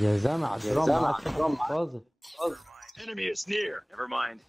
جزاء مع اكرام مع اكرام فاضل Enemy is near. Never mind.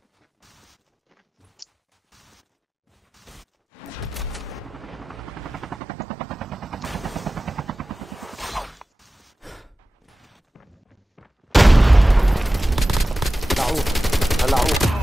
هلا عوف هلا عوف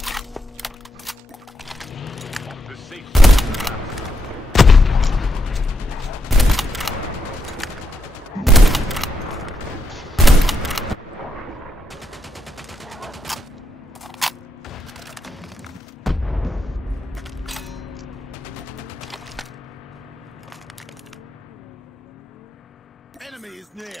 near.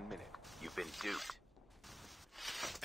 one minute. You've been duped.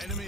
Enemy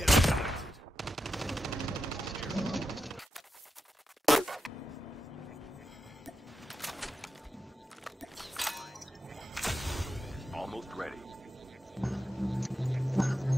Almost ready.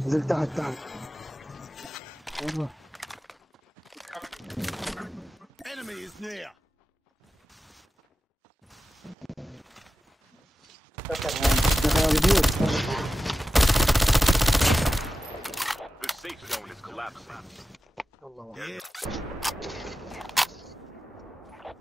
Look that down. Enemy is near دخل البيوت The safe zone is collapsing. Yeah.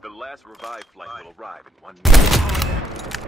The last revived flight will arrive in one minute.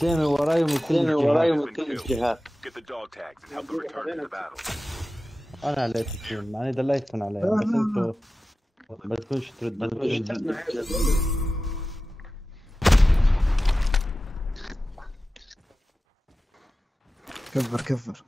تاني وراي من كل تاني وراي الجهات من كل الجهات Get the dog tags and help them return to the battle. انا عليك تكون معني دليتكم علي بس انتوا ما تكونش ترد ما تكونش كفر كفر.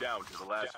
Down to the last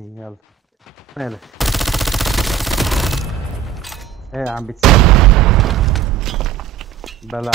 يلا مالك إيه عم بتسال بلا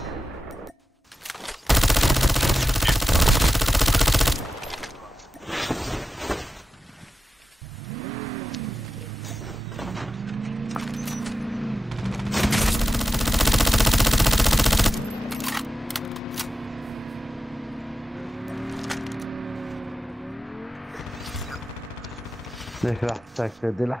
Deja la de la.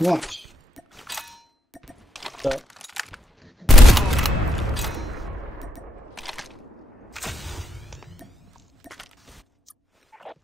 Watch.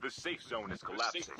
The safe zone is collapsing.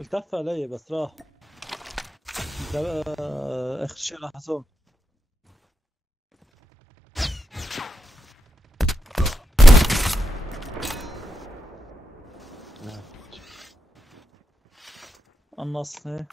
التف علي بس راح آخر شيء راح أسوي. قنصني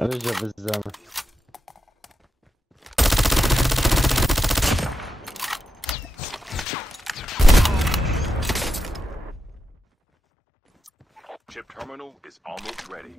رجع بالزمن. victory.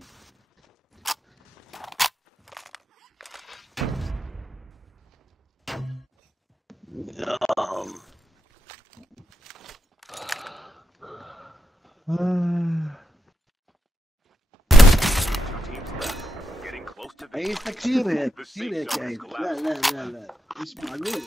كثير هيك The كثير safe هيك zone is عيد لا collapsing. لا لا لا مش معقول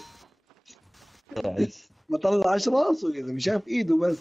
تعيس. ما طلعش راسه كذا مش شاف ايده بس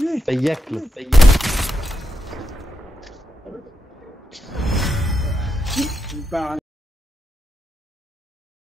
بياكله بياكله